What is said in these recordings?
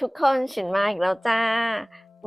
ทุกคนฉินมาอีกแล้วจ้า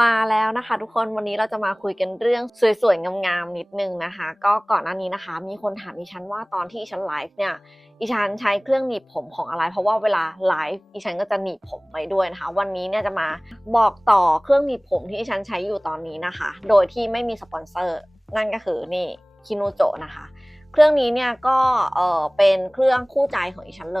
มาแล้วนะคะ ทุกคนวันนี้เราจะมาคุยกันเรื่องสวยๆ งามๆ นิดนึงนะคะ ก็ก่อนหน้านี้นะคะ มีคนถามอีฉันว่าตอนที่อีฉันไลฟ์เนี่ยอีฉันใช้เครื่องหนีบผมของอะไร เพราะว่าเวลาไลฟ์อีฉันก็จะหนีบผมไปด้วยนะคะ วันนี้เนี่ยจะมาบอกต่อเครื่องหนีบผมที่อีฉันใช้อยู่ตอนนี้นะคะ โดยที่ไม่มีสปอนเซอร์นั่นก็คือนี่คิโนโจนะคะเครื่องนี้เนี่ยก็เออเป็นเครื่องคู่ใจของอีฉันเ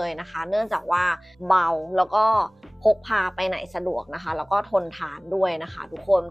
ลยนะคะ เนื่องจากว่าเบาแล้วก็ พกพาไปไหนสะดวกนะคะ แล้วก็ทนทานด้วยนะคะ ทุกคน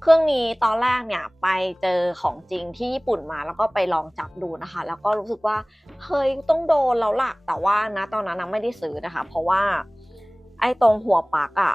เครื่องนี้ตอนแรกเนี่ยไปเจอของจริงที่ญี่ปุ่นมาแล้วก็ไปลองจับดูนะคะ แล้วก็รู้สึกว่าเฮ้ยต้องโดนแล้วล่ะแต่ว่านะตอนนั้นไม่ได้ซื้อนะคะ เพราะว่าไอ้ตรงหัวปลักอะ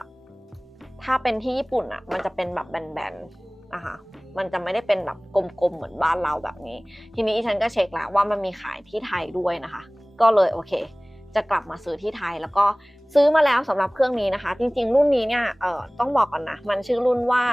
ถ้าเป็นที่ญี่ปุ่นอะมันจะเป็นแบบแบนๆนะคะมันจะไม่ได้เป็นแบบกลมๆเหมือนบ้านเราแบบนี้ ทีนี้ฉันก็เช็คแล้วว่ามันมีขายที่ไทยด้วยนะคะ ก็เลยโอเค จะกลับมาซื้อที่ไทย แล้วก็ซื้อมาแล้วสำหรับเครื่องนี้นะคะ จริงๆ รุ่นนี้เนี่ยเอ่อต้องบอกก่อนนะ มันชื่อรุ่นว่า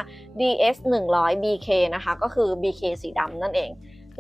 DS 100 BK นะคะ ก็คือ BK สีดำนั่นเอง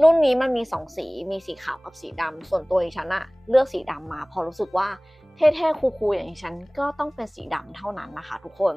รุ่นนี้มันมี 2 สี มีสีขาวกับสีดำส่วนตัวดิฉันอะเลือกสีดำมาเพอรู้สึกว่าเท่ๆ คูลๆอย่างฉันก็ต้องเป็นสีดำเท่านั้นนะคะทุกคน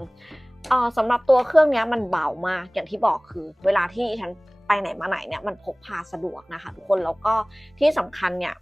เอ่อสำหรับตัวเครื่องนี้มันเบามากอย่างที่บอกคือ เวลาที่ฉันไปไหนมาไหนเนี่ยมันพกพาสะดวกนะคะทุกคนแล้วก็ที่สำคัญเนี่ย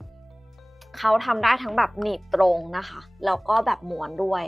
เขาทำได้ทั้งแบบหนีบตรงนะคะ แล้วก็แบบม้วนด้วย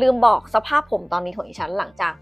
ลืมบอกสภาพผมตอนนี้ของดิฉันหลังจาก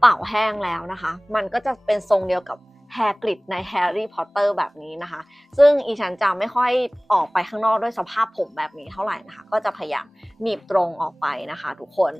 เป่าแห้งแล้วนะคะ มันก็จะเป็นทรงเดียวกับแฮร์กริดในแฮร์รี่พอตเตอร์แบบนี้นะคะ ซึ่งอีฉันจะไม่ค่อยออกไปข้างนอกด้วยสภาพผมแบบนี้เท่าไหร่นะคะ ก็จะพยายามหนีบตรงออกไปนะคะ ทุกคน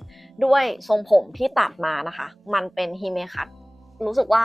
ด้วยทรงผมที่ตัดมานะคะ มันเป็นฮิเมคัตรู้สึกว่า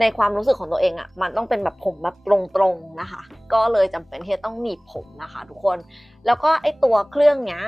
ในความรู้สึกของตัวเองอะ่ะมันต้องเป็นแบบผมแบบตรงๆนะคะ ก็เลยจำเป็นที่จะต้องหนีบผมนะคะ ทุกคน แล้วก็ไอตัวเครื่องเนี้ย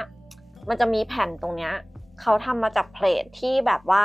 มันจะมีแผ่นตรงเนี้ยเขาทำมาจากเพลทที่แบบว่า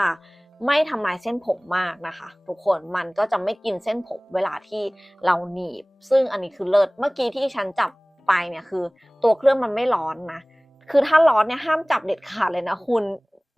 ไม่ทำลายเส้นผมมากนะคะ ทุกคนมันก็จะไม่กินเส้นผมเวลาที่เราหนีบ ซึ่งอันนี้คือเลิศเมื่อกี้ที่ฉันจับไปเนี่ยคือ ตัวเครื่องมันไม่ร้อนนะคือถ้าร้อนเนี่ยห้ามจับเด็ดขาดเลยนะคุณ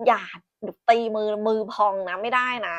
อย่าตีมือมือพองนะไม่ได้นะ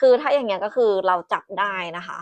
คือถ้าอย่างเงี้ยก็คือเราจับได้นะคะ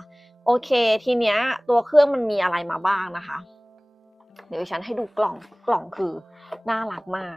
โอเคทีเนี้ยตัวเครื่องมันมีอะไรมาบ้างนะคะ เดี๋ยวฉันให้ดูกล่องกล่องคือน่ารักมาก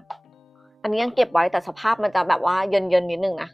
อันนี้ยังเก็บไว้แต่สภาพมันจะแบบว่าเยินเยินนิดนึงนะ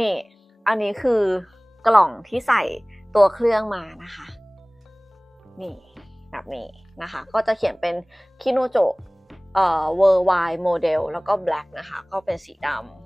นี่ อันนี้คือกล่องที่ใส่ตัวเครื่องมานะคะ นี่แบบนี้นะคะ ก็จะเขียนเป็นคิโนโจเอ่อ worldwide model แล้วก็ black นะคะ ก็เป็นสีดำ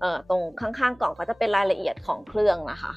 เอ่อตรงข้างๆกล่องก็จะเป็นรายละเอียดของเครื่องนะคะ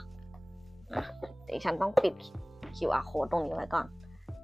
เดี๋ยวฉันต้องปิด QR code ตรงนี้ไว้ก่อน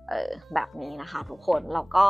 เออแบบนี้นะคะทุกคน แล้วก็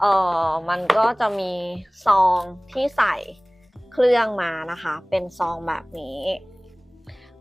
เออมันก็จะมีซองที่ใส่เครื่องมานะคะ เป็นซองแบบนี้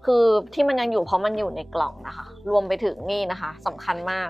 คือที่มันยังอยู่เพราะมันอยู่ในกล่องนะคะ รวมไปถึงนี่นะคะสำคัญมาก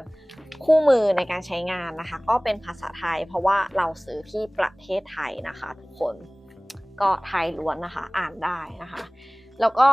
คู่มือในการใช้งานนะคะ ก็เป็นภาษาไทย เพราะว่าเราซื้อที่ประเทศไทยนะคะ ทุกคน ก็ไทยล้วนนะคะ อ่านได้นะคะ แล้วก็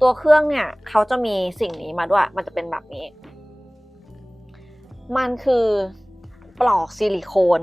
ตัวเครื่องเนี่ยเขาจะมีสิ่งนี้มาด้วย มันจะเป็นแบบนี้ มันคือปลอกซิลิโคน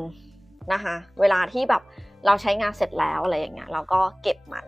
นะคะ เวลาที่แบบเราใช้งานเสร็จแล้วอะไรอย่างเงี้ยเราก็เก็บมัน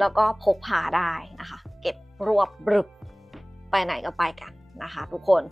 แล้วก็พกพาได้นะคะ เก็บรวบรึบไปไหนก็ไปกันนะคะ ทุกคน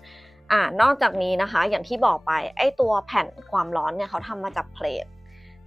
อ่านอกจากนี้นะคะ อย่างที่บอกไปไอ้ตัวแผ่นความร้อนเนี่ยเขาทำมาจากเพลท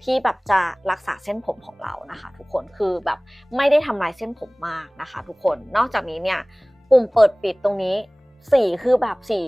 ที่แบบจะรักษาเส้นผมของเรานะคะ ทุกคนคือแบบไม่ได้ทำลายเส้นผมมากนะคะ ทุกคนนอกจากนี้เนี่ยปุ่มเปิดปิดตรงนี้ สีคือแบบสี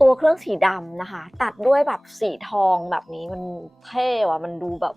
ตัวเครื่องสีดำนะคะ ตัดด้วยแบบสีทองแบบนี้มันเท่ว่ะมันดูแบบ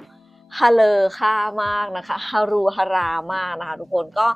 ฮาเลอค่ามากนะคะฮารูฮารามากนะคะ ทุกคนก็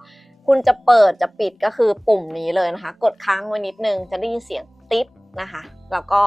คุณจะเปิดจะปิดก็คือปุ่มนี้เลยนะคะ กดค้างไว้นิดนึงจะได้ยินเสียงติ๊บนะคะ แล้วก็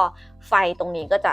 ไฟตรงนี้ก็จะ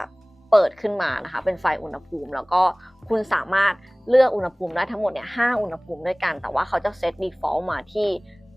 เปิดขึ้นมานะคะ เป็นไฟอุณหภูมิ แล้วก็คุณสามารถเลือกอุณหภูมิได้ทั้งหมดเนี่ยห้าอุณหภูมิด้วยกัน แต่ว่าเขาจะเซต default มาที่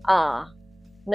เอ่อ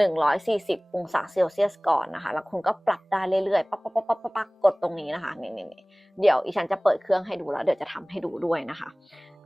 140 องศาเซลเซียสก่อนนะคะ แล้วคุณก็ปรับได้เรื่อยๆ ปั๊บปั๊บปั๊บปั๊บปั๊บกดตรงนี้นะคะนี่นี่นี่เดี๋ยวอีฉันจะเปิดเครื่องให้ดูแล้ว เดี๋ยวจะทำให้ดูด้วยนะคะ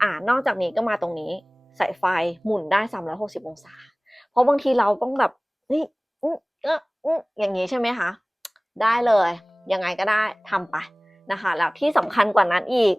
อ่านอกจากนี้ก็มาตรงนี้ใส่ไฟหมุนได้ 360 องศา เพราะบางทีเราต้องแบบนี่อื้ออื้ออย่างนี้ใช่ไหมคะ ได้เลย ยังไงก็ได้ทำไป นะคะแล้วที่สำคัญกว่านั้นอีก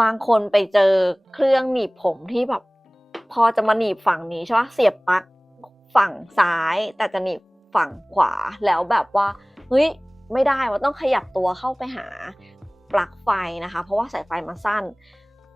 บางคนไปเจอเครื่องหนีบผมที่แบบพอจะมาหนีบฝั่งนี้ใช่ปะเสียบปลั๊กฝั่งซ้าย แต่จะหนีบฝั่งขวาแล้วแบบว่าเฮ้ยไม่ได้ว่าต้องขยับตัวเข้าไปหาปลั๊กไฟนะคะ เพราะว่าสายไฟมันสั้น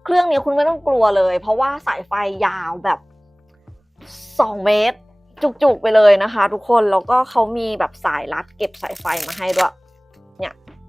เครื่องนี้คุณไม่ต้องกลัวเลย เพราะว่าสายไฟยาวแบบ 2 เมตร จุกๆไปเลยนะคะ ทุกคนแล้วก็เขามีแบบสายรัดเก็บสายไฟมาให้ด้วย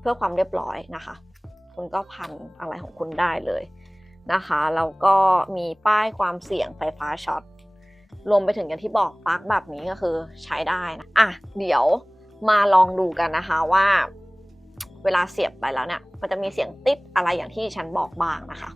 เพื่อความเรียบร้อยนะคะ คุณก็พันอะไรของคุณได้เลยนะคะแล้วก็มีป้ายความเสี่ยงไฟฟ้าช็อตรวมไปถึงอย่างที่บอกปลั๊กแบบนี้ก็คือใช้ได้นะอะเดี๋ยวมาลองดูกันนะคะว่า เวลาเสียบไปแล้วเนี่ย มันจะมีเสียงติดอะไรอย่างที่ฉันบอกบ้างนะคะ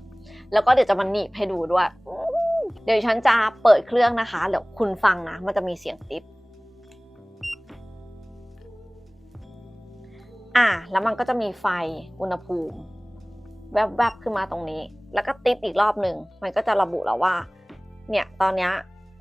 แล้วก็เดี๋ยวจะมาหนีบให้ดูด้วย เดี๋ยวฉันจะเปิดเครื่องนะคะเดี๋ยวคุณฟังนะ มันจะมีเสียงติด อะแล้วมันก็จะมีไฟอุณหภูมิ แวบๆขึ้นมาตรงนี้ แล้วก็ติดอีกรอบหนึ่งมันก็จะระบุแล้วว่า เนี่ยตอนนี้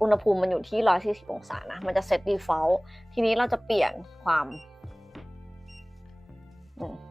อุณหภูมิมันอยู่ที่ 140 องศานะ มันจะเซต default ทีนี้เราจะเปลี่ยนความ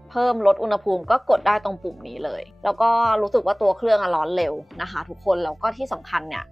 เพิ่มลดอุณหภูมิก็กดได้ตรงปุ่มนี้เลย แล้วก็รู้สึกว่าตัวเครื่องอะร้อนเร็วนะคะ ทุกคนแล้วก็ที่สำคัญเนี่ย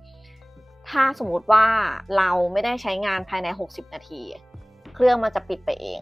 ถ้าสมมติว่าเราไม่ได้ใช้งานภายใน 60 นาที เครื่องมันจะปิดไปเอง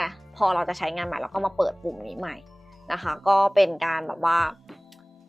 นะพอเราจะใช้งานใหม่เราก็มาเปิดปุ่มนี้ใหม่นะคะ ก็เป็นการแบบว่า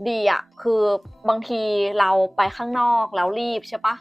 ดีอะคือบางทีเราไปข้างนอกแล้วรีบใช่ปะ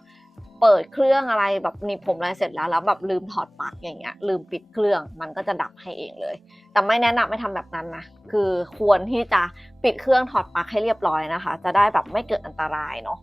เปิดเครื่องอะไรแบบนีบผมอะไรเสร็จแล้วแล้วแบบลืมถอดปลั๊กอย่างเงี้ยลืมปิดเครื่องมันก็จะดับให้เองเลย แต่ไม่แนะนำไม่ทำแบบนั้นนะคือควรที่จะปิดเครื่องถอดปลั๊กให้เรียบร้อยนะคะ จะได้แบบไม่เกิดอันตรายเนาะ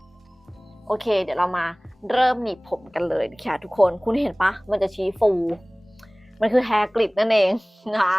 โอเค เดี๋ยวเรามาเริ่มหนีบผมกันเลยค่ะทุกคนคุณเห็นปะมันจะชี้ฟู มันคือแฮร์กริดนั่นเองนะ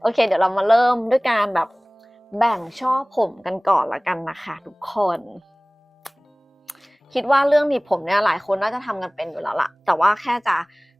โอเค เดี๋ยวเรามาเริ่มด้วยการแบบแบ่งช่อผมกันก่อนละกันนะคะทุกคน คิดว่าเรื่องหนีบผมเนี่ยหลายคนน่าจะทำกันเป็นอยู่แล้วล่ะ แต่ว่าแค่จะ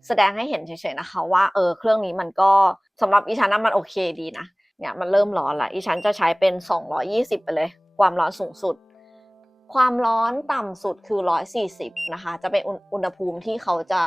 แสดงให้เห็นเฉยๆนะคะ ว่าเออเครื่องนี้มันก็สำหรับอีชันนะมันโอเคดีนะเนี่ยมันเริ่มร้อนละอีชันจะใช้เป็น 220 ไปเลย ความร้อนสูงสุด ความร้อนต่ำสุดคือ 140 นะคะ จะเป็นอุณหภูมิที่เขาจะ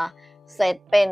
เซตเป็น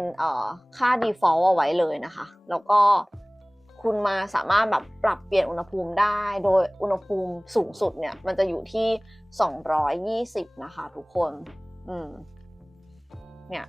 ค่า default เอาไว้เลยนะคะ แล้วก็คุณมาสามารถแบบปรับเปลี่ยนอุณหภูมิได้ โดยอุณหภูมิสูงสุดเนี่ย มันจะอยู่ที่ 220 นะคะทุกคน อืม เนี่ย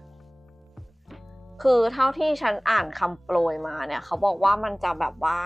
คือเท่าที่ฉันอ่านคำโปรยมาเนี่ย เขาบอกว่ามันจะแบบว่า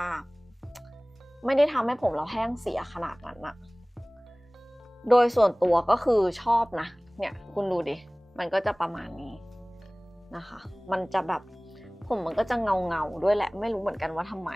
ไม่ได้ทำให้ผมเราแห้งเสียขนาดนั้นอะ โดยส่วนตัวก็คือชอบนะ เนี่ยคุณดูดิ มันก็จะประมาณนี้นะคะ มันจะแบบผมมันก็จะเงาเงาๆด้วยแหละ ไม่รู้เหมือนกันว่าทำไม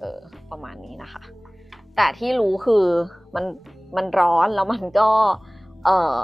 เออ ประมาณนี้นะคะ แต่ที่รู้คือมันมันร้อนแล้วมันก็เออ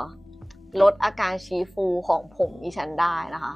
ลดอาการชี้ฟูของผมอีฉันได้นะคะ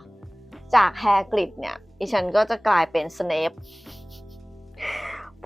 จากแฮร์กริดเนี่ยอีฉันก็จะกลายเป็นสเนป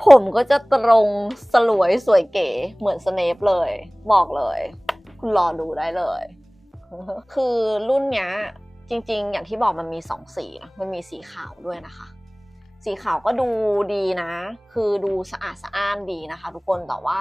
ผมก็จะตรงสลวยสวยเก๋เหมือนสเนปเลย บอกเลย คุณรอดูได้เลย คือรุ่นเนี้ยจริง ๆ อย่างที่บอกมันมีสองสีนะมันมีสีขาวด้วยนะคะ สีขาวก็ดูดีนะ คือดูสะอาดสะอ้านดีนะคะ ทุกคนแต่ว่า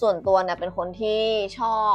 ส่วนตัวเนี่ยเป็นคนที่ชอบ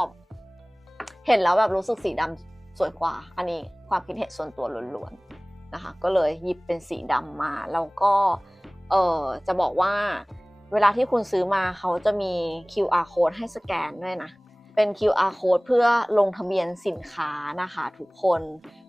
เห็นแล้วแบบรู้สึกสีดำสวยกว่า อันนี้ความคิดเห็นส่วนตัวล้วนๆนะคะ ก็เลยหยิบเป็นสีดำมาแล้วก็ เออจะบอกว่าเวลาที่คุณซื้อมาเขาจะมี QR code ให้สแกนด้วยนะ เป็น QR code เพื่อลงทะเบียนสินค้านะคะทุกคน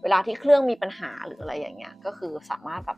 เวลาที่เครื่องมีปัญหาหรืออะไรอย่างเงี้ย ก็คือสามารถแบบ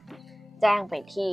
แจ้งไปที่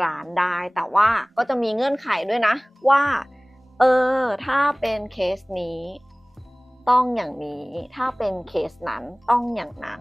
ร้านได้ แต่ว่าก็จะมีเงื่อนไขด้วยนะว่า เออ ถ้าเป็นเคสนี้ ต้องอย่างนี้ถ้าเป็นเคสนั้นต้องอย่างนั้น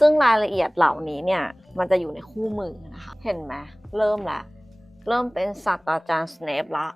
ซึ่งรายละเอียดเหล่านี้เนี่ยมันจะอยู่ในคู่มือนะคะ เห็นไหมเริ่มละเริ่มเป็นศาสตราจารย์สเนปละ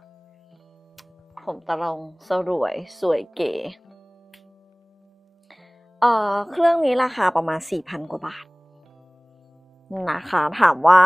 ผมตะลงสรวยสวยเก๋เอ่อเครื่องนี้ราคาประมาณ 4,000 กว่าบาทนะคะ ถามว่า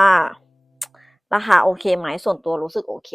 ราคาโอเคไหมส่วนตัวรู้สึกโอเค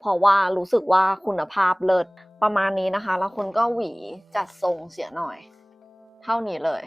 เพราะว่ารู้สึกว่าคุณภาพเลิศ ประมาณนี้นะคะ แล้วคุณก็หวีจัดทรงเสียหน่อย เท่านี้เลย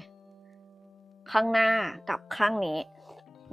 ข้างหน้ากับข้างนี้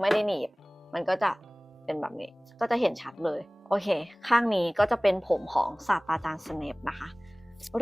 ไม่ได้หนีบ มันก็จะเป็นแบบนี้ ก็จะเห็นชัดเลย โอเค ข้างนี้ก็จะเป็นผมของศาสตราจารย์สเนปนะคะ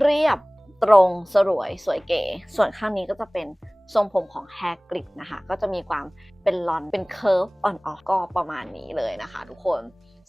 เรียบตรงสรวยสวยเก๋ ส่วนข้างนี้ก็จะเป็นทรงผมของแฮร์กริดนะคะ ก็จะมีความเป็นลอน เป็นเคิร์ฟอ่อนๆก็ประมาณนี้เลยนะคะ ทุกคน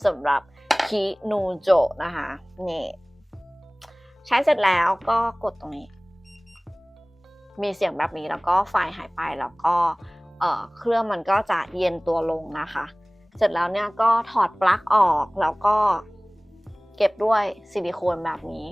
สำหรับคินูโจนะคะนี่ ใช้เสร็จแล้วก็กดตรงนี้ มีเสียงแบบนี้แล้วก็ไฟหายไปแล้วก็เเครื่องมันก็จะเย็นตัวลงนะคะ เสร็จแล้วเนี่ยก็ถอดปลั๊กออกแล้วก็เก็บด้วยซิลิโคนแบบนี้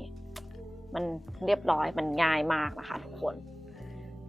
มันเรียบร้อยมันง่ายมากนะคะทุกคน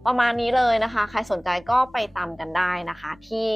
ประมาณนี้เลยนะคะ ใครสนใจก็ไปตามกันได้นะคะที่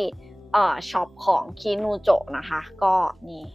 ช็อปของคินูโจนะคะ ก็นี่